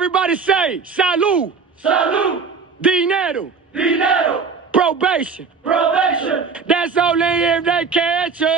Everybody say, salud, Salud, dinero, dinero, probation. probation. That's only if they catch us.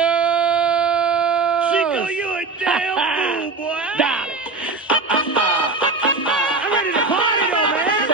Chico, you a damn fool, boy. I'm ready to party though, man.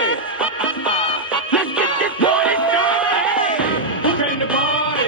Let's get this party started. Who came to party?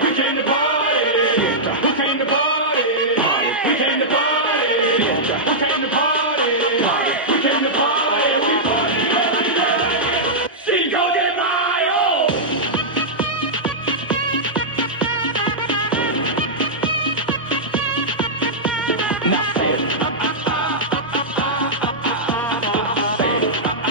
We came to party. Who came to party? We came to party. Who came to party?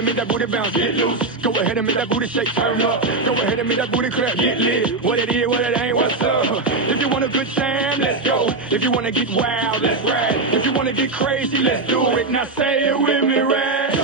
And make that booty bounce, get loose. Go ahead and make that booty shake, turn up. Go ahead and make that booty clap, get lit. What it is, what it ain't, what's up? If you want a good time, let's go. If you want to get wild, let's ride. If you want to get crazy, let's do it. Now say it with me, right?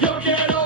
Yo quiero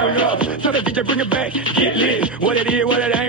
turn up. Tell the DJ bring it back, get lit. What it is, what it ain't,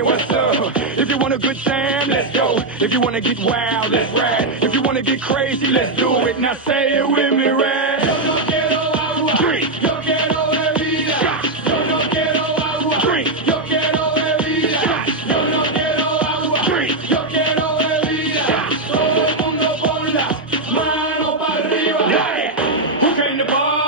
want a good time, let's go. If you want to get wild, let's ride. If you want to get crazy, let's do it. Now say it with me, right?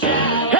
shower.